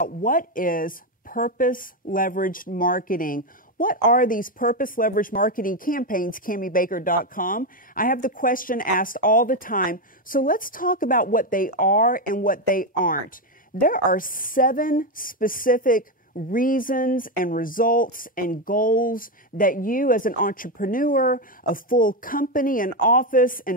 What is purpose leveraged marketing? What are these purpose leveraged marketing campaigns? CamiBaker.com. I have the question asked all the time. So let's talk about what they are and what they aren't. There are seven specific reasons and results and goals that you as an entrepreneur, a full company, an office, an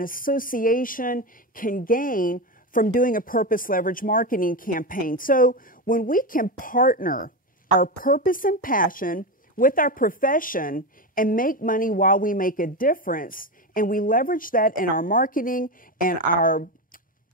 association can gain from doing a purpose leverage marketing campaign. So when we can partner our purpose and passion with our profession and make money while we make a difference, and we leverage that in our marketing and our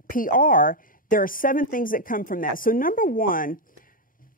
PR, there are seven things that come from that. So number one,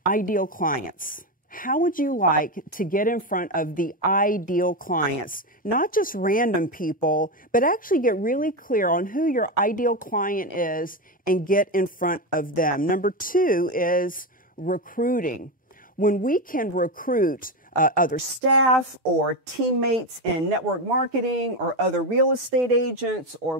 ideal clients. How would you like to get in front of the ideal clients? Not just random people, but actually get really clear on who your ideal client is and get in front of them. Number two is recruiting. When we can recruit uh, other staff or teammates in network marketing or other real estate agents or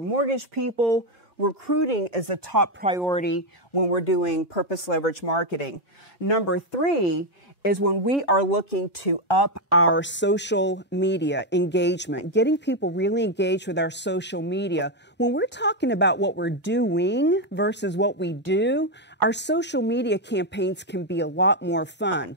mortgage people recruiting is a top priority when we're doing purpose leverage marketing. Number three is when we are looking to up our social media engagement, getting people really engaged with our social media. When we're talking about what we're doing versus what we do, our social media campaigns can be a lot more fun.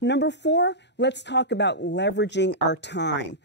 Number four, let's talk about leveraging our time.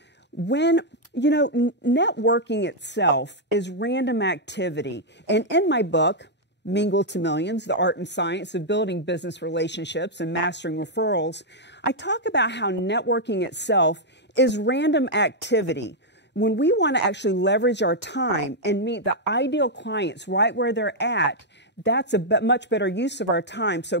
When you know, networking itself is random activity. And in my book, Mingle to Millions, The Art and Science of Building Business Relationships and Mastering Referrals, I talk about how networking itself is random activity. When we want to actually leverage our time and meet the ideal clients right where they're at, that's a much better use of our time. So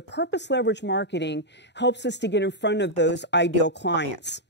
purpose leverage marketing helps us to get in front of those ideal clients.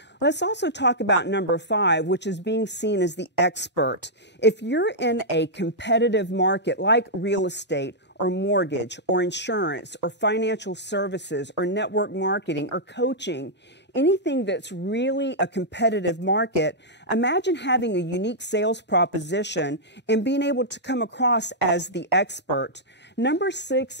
Let's also talk about number five, which is being seen as the expert. If you're in a competitive market like real estate or mortgage or insurance or financial services or network marketing or coaching, anything that's really a competitive market, imagine having a unique sales proposition and being able to come across as the expert. Number six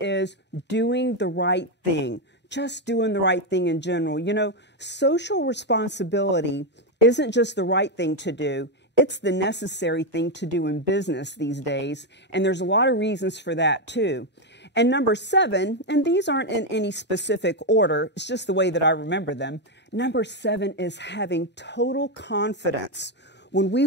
is doing the right thing just doing the right thing in general. You know, social responsibility isn't just the right thing to do, it's the necessary thing to do in business these days. And there's a lot of reasons for that too. And number seven, and these aren't in any specific order, it's just the way that I remember them. Number seven is having total confidence when we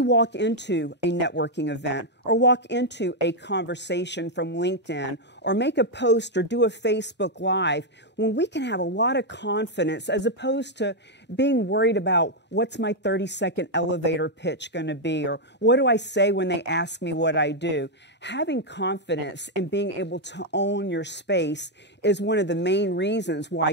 walk into a networking event or walk into a conversation from LinkedIn or make a post or do a Facebook Live, when we can have a lot of confidence as opposed to being worried about what's my 30 second elevator pitch going to be or what do I say when they ask me what I do. Having confidence and being able to own your space is one of the main reasons why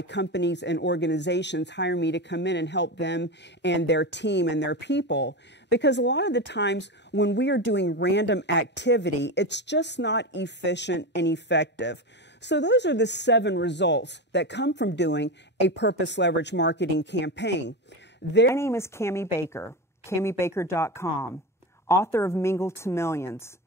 companies and organizations hire me to come in and help them and their team and their people. Because a lot of the times when we are doing random activity, it's just not efficient and effective. So those are the seven results that come from doing a purpose leverage marketing campaign. Their name is Cami Baker, CamiBaker.com, author of Mingle to Millions.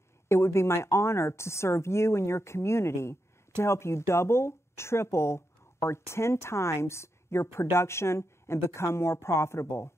It would be my honor to serve you and your community to help you double, triple, or 10 times your production and become more profitable.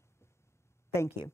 Thank you.